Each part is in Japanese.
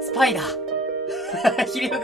スパイだ。ヒリオくん、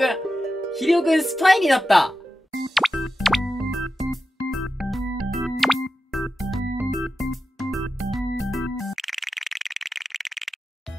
ヒリオくんスパイになった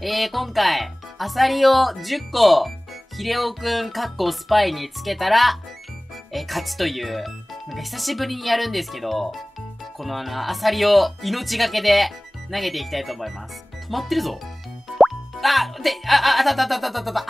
えー、今回、アサリを10個、ヒレオくんかっこスパイにつけたら、えー、勝ちという、なんか久しぶりにやるんですけど、このあの、アサリを命がけで投げていきたいと思います。止まってるぞ。あ、で、あ、あ、あたたたたたた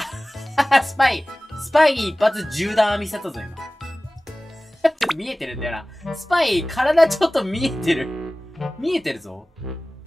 た。スパイ、スパイに一発銃弾見せたぞ、今。ちょっと見えてるんだよな。スパイ、体ちょっと見えてる。見えてるぞ。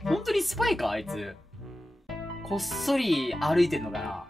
本当にスパイか、あいつ。こっそり歩いてんのかな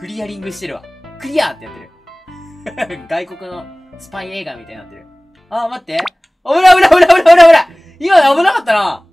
クリアリングしてるわ。クリアってやってる。外国のスパイ映画みたいになってる。あー、待って。危ない危ない危ない危ない危ない危ない今危なかったな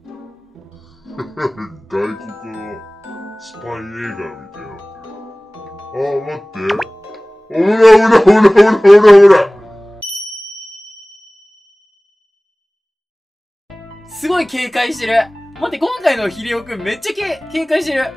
外国のスパイ映画みたいなってる。あ、待って。危ない危ない危ない危ない危ない危ない。すごい警戒してる。待って、今回のヒレオくんめっちゃけ警戒してる。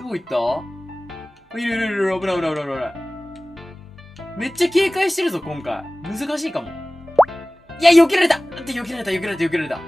どこ行った？いるいるいる、危ない危ない危ない危ない。めっちゃ警戒してるぞ、今回。難しいかも。いや、避けられたって避けられた、避けられた、避けられた。こ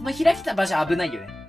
の開けた場所危ないよね。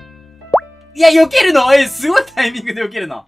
いや、避けるの？え、すごいタイミングで避けるな。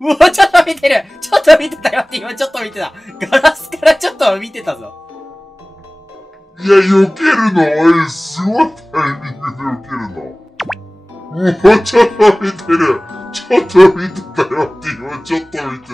うわ、ちょっと見てるちょっと見てたよって今ちょっと見てた。ガラスからちょっと見てたぞ。いや、避けるの？え、すごいタイミングで避けるの。うわ、ちょっと見てる。ちょっと見てたよって今ちょっと見てた。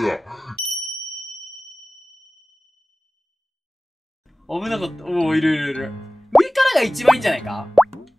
危なかった。おお、いるいるいる。上からが一番いいんじゃないか？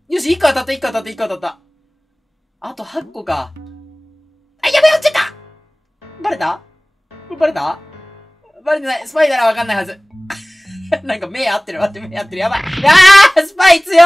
よし、1個当たった、1個当たった、1個当たった。あと8個か。あ、やべえ、落ちたバレた？バレた？バレてない。スパイならわかんないはず。なんか目合ってる、待って、目合ってる。やばい。あースパイ強い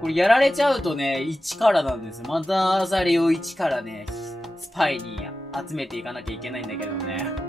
これやられちゃうとね、1からなんですまたアザリを1からね、スパイに集めていかなきゃいけないんだけどね。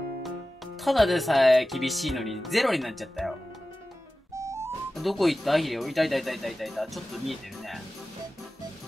ただでさえ厳しいのにゼロになっちゃったよ。どこ行った？ヒレオいたいたいたいたいたいた。ちょっと見えてるね。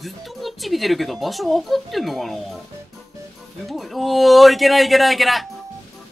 ずっとこっち見てるけど場所分かってんのかな？すごい。おー、いけないいけないいけない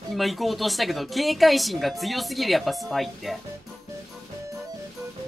今行こうとしたけど、警戒心が強すぎるやっぱスパイって。な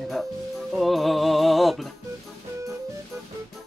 んか、おー危ない。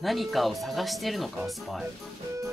何かを探してるのか、スパイ。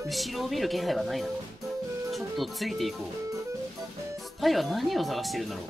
後ろを見る気配はないな。ちょっとついていこう。スパイは何を探してるんだろう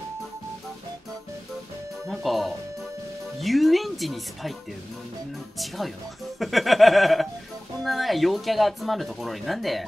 なんか、遊園地にスパイって、うん、違うよな。こんななんか陽キャが集まるところになんで、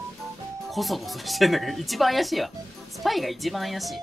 コソコソしてんのか一番怪しいわ。スパイが一番怪しい。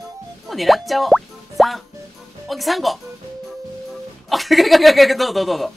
もう狙っちゃおう。3。オッケー、3個あ、かかかかか、どうぞどうぞ。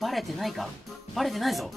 バレてないか？バレてないぞ。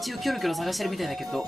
一応キョロキョロ探してるみたいだけど、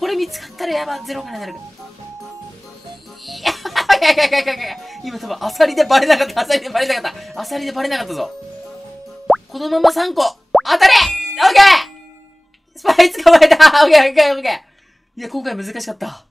これ見つかったらやば、ゼロからなる。いやいやいやいやいや今多分アサリでバレなかった、アサリでバレなかった、アサリでバレなかったぞ。このまま3個、当たれ!オッケー!スパイ捕まえた!オッケーオッケーオッケー。いや、今回難しかった。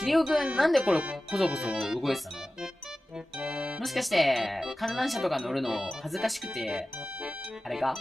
ひりおくん、なんでこれ、こそこそ動いてたの？もしかして、観覧車とか乗るの恥ずかしくて、あれか？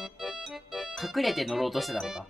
隠れて乗ろうとしてたのか？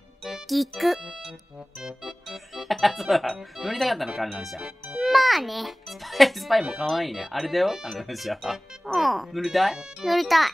ギク。そうだ。乗りたかったの、観覧車。まあね。スパイ、スパイも可愛いね。あれだよ、観覧車。うん。乗りたい？乗りたい。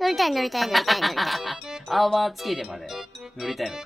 乗りたい乗りたい乗りたい乗りたい。アーマーつけてまで乗りたいのか。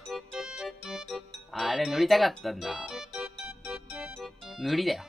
あれ乗りたかったんだ。無理だよ。